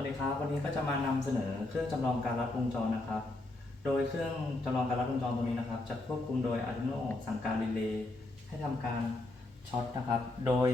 วัสดีครับวันนี้ก็จะมานำเสนอเครื่องจำลองการรัดวงจรนะครับ โดยเครื่องจำลองการรัดวงจรตัวนี้นะครับ จะควบคุมโดย Arduino สั่งการรีเลย์ให้ทำการช็อตนะครับ โดย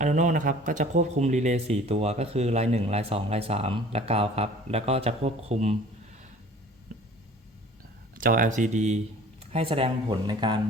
Arduino นะครับก็จะควบคุมรีเลย์4ตัวก็คือลาย1ลาย2ลาย3และกาวครับ แล้วก็จะควบคุม จอ LCD ให้แสดงผลในการ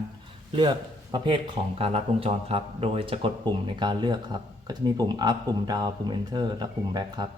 เลือกประเภทของการรัดวงจรครับ โดยจะกดปุ่มในการเลือกครับ ก็จะมีปุ่ม up ปุ่ม down ปุ่ม enter และปุ่ม back ครับ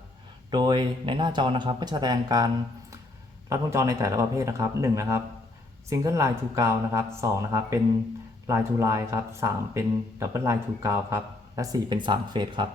โดยในหน้าจอนะครับก็จะแสดงการรัดวงจรในแต่ละประเภทนะครับ1นะครับ single line to ground นะครับ2นะครับเป็น line to line ครับ3เป็น double line to ground ครับและ 4 เป็น3 phase ครับ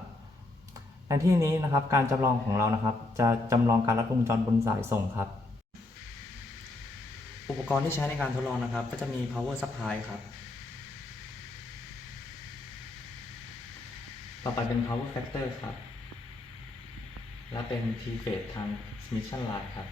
ในที่นี้นะครับการจำลองของเรานะครับ จะจำลองการรัดวงจรบนสายส่งครับ อุปกรณ์ที่ใช้ในการทดลองนะครับ ก็จะมี power supply ครับ ต่อไปเป็น power factor ครับ และเป็น T phase transmission line ครับ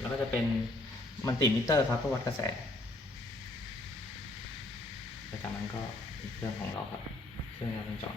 แล้วก็จะเป็นมันติมิเตอร์ครับเพื่อวัดกระแสแล้วจากนั้นก็เครื่องของเราครับ เครื่องรัดวงจร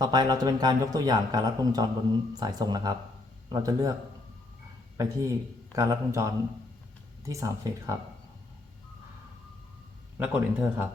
ต่อไปเราจะเป็นการยกตัวอย่างการรัดวงจรบนสายส่งนะครับ เราจะเลือกไปที่การรัดวงจรที่3เฟสครับ แล้วกด enter ครับ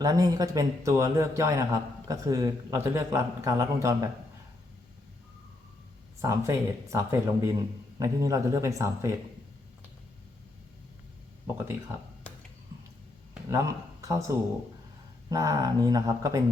และนี่ก็จะเป็นตัวเลือกย่อยนะครับ ก็คือเราจะเลือกรัดการรัดวงจรแบบ3เฟส3เฟสลงดิน ในที่นี้เราจะเลือกเป็น3เฟสปกติครับ แล้วเข้าสู่หน้านี้นะครับก็เป็น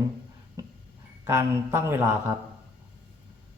การตั้งเวลาครับ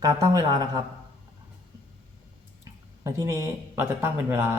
การตั้งเวลานะครับ ในที่นี้เราจะตั้งเป็นเวลา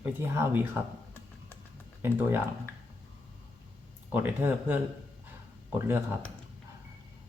ไว้ที่ 5วิครับ เป็นตัวอย่าง กด enter เพื่อกดเลือกครับ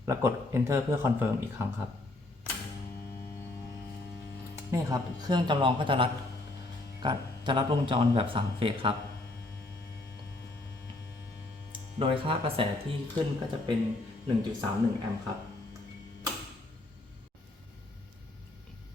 แล้วกด enter เพื่อ confirm อีกครั้งครับ นี่ครับ เครื่องจำลองก็จะรัดจะรัดวงจรแบบ3เฟสครับ โดยค่ากระแสที่ขึ้นก็จะเป็น 1.31 แอมป์ครับ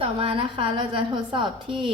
ต่อมานะคะเราจะทดสอบที่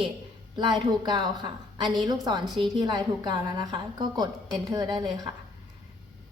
Line to g o w ค่ะ อันนี้ลูกศรชี้ที่ Line to g o w แล้วนะคะ ก็กด Enter ได้เลยค่ะ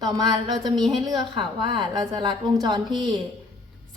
ต่อมาเราจะมีให้เลือกค่ะว่าเราจะรัดวงจรที่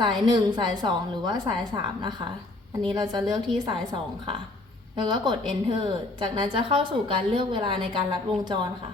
สาย 1 สาย 2 หรือว่าสาย 3 นะคะ อันนี้เราจะเลือกที่สาย 2 ค่ะ แล้วก็กด Enter จากนั้นจะเข้าสู่การเลือกเวลาในการรัดวงจรค่ะ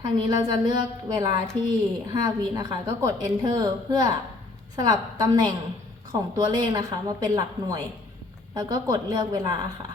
ทางนี้เราจะเลือกเวลาที่ 5 วินะคะ ก็กด enter เพื่อสลับตำแหน่ง ของตัวเลขนะคะ มาเป็นหลักหน่วย แล้วก็กดเลือกเวลาค่ะ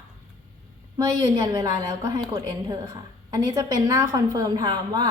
เมื่อยืนยันเวลาแล้วก็ให้กด enter ค่ะ อันนี้จะเป็นหน้า confirm time ว่า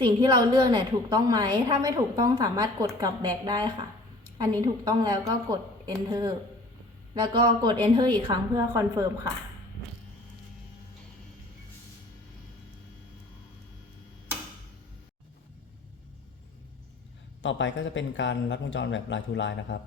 สิ่งที่เราเลือกเนี่ยถูกต้องไหม ถ้าไม่ถูกต้องสามารถกดกลับ back ได้ค่ะ อันนี้ถูกต้องแล้วก็กด enter แล้วก็กด enter อีกครั้งเพื่อ confirm ค่ะต่อไปก็จะเป็นการรัดวงจรแบบ line to line นะครับ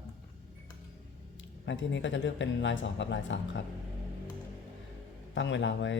ในที่นี้ก็จะเลือกเป็น line 2กับ line 3ครับ ตั้งเวลาไว้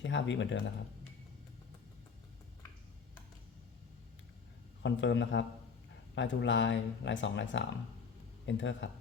ที่ 5 วิเหมือนเดิมนะครับ คอนเฟิร์มนะครับ line to line line 2 line 3 enter ครับ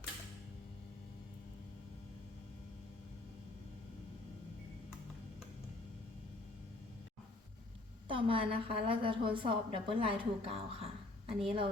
ต่อมานะคะเราจะทดสอบ Double Line to g o w ค่ะ อันนี้เรา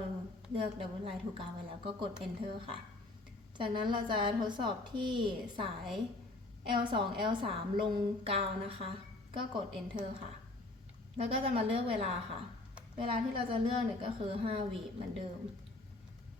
เลือก Double Line to g o w ไว้แล้วก็กด Enter ค่ะ จากนั้นเราจะทดสอบที่สาย L2 L3 ลงกาวนะคะ ก็กด Enter ค่ะ แล้วก็จะมาเลือกเวลาค่ะ เวลาที่เราจะเลือกเนี่ยก็คือ 5วิเหมือนเดิม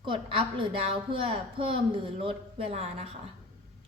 กด up หรือ down เพื่อเพิ่มหรือลดเวลานะคะ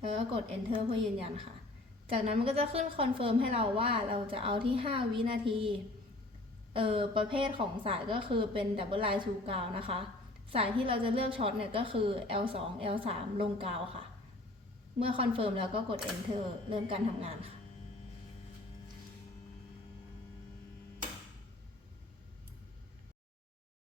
แล้วก็กด enter เพื่อยืนยันค่ะ จากนั้นมันก็จะขึ้นคอนเฟิร์มให้เราว่าเราจะเอาที่ 5 วินาที เออประเภทของสายก็คือเป็น double line to g o w นะคะ สายที่เราจะเลือกช็อตเนี่ยก็คือ L2 L3 ลงกาวค่ะ เมื่อคอนเฟิร์มแล้วก็กด enter เริ่มการทำงานค่ะ